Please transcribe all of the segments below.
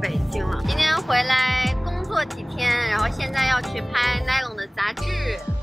北京了。今天回来工作几天，然后现在要去拍 Nylon 的杂志。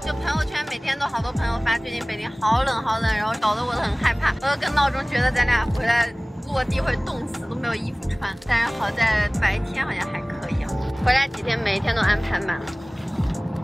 就朋友圈每天都好多朋友发，最近北京好冷好冷，然后搞得我都很害怕。我跟闹钟觉得咱俩回来落地会冻死，都没有衣服穿。但是好在白天好像还可以啊。回来几天每天都安排满了，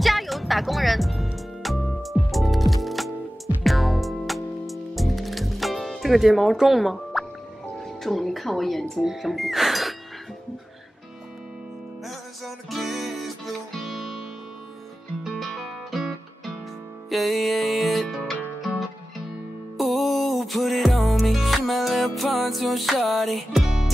加油打工人！这个睫毛重吗？重，你看我眼睛真不 看。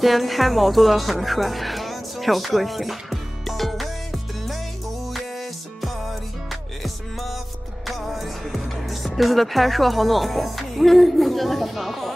今天胎毛做的很帅，很有个性。 这次的拍摄好暖和，真的很暖和。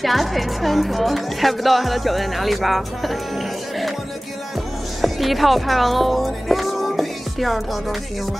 夹腿穿着，猜不到他的脚在哪里吧？第一套拍完喽。第二套造型。我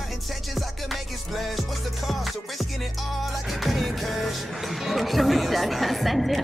生起来看三件。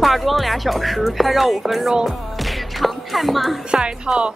化妆俩小时，拍照五分钟，是常态吗？下一套。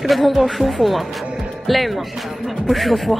这个动作舒服吗？累吗？不舒服。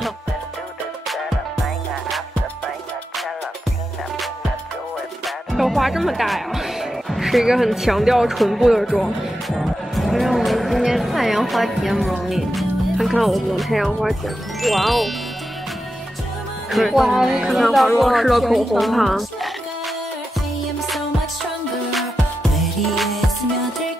要花这么大呀？是一个很强调唇部的妆。反正我们今天太阳花睫毛了，看看我们的太阳花睫毛。哇哦！看看花若诗的口红盘。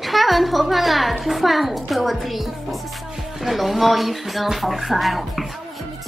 拆完头发了，去换我回我自己衣服。这个龙猫衣服真的好可爱哦，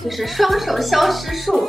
就是双手消失术。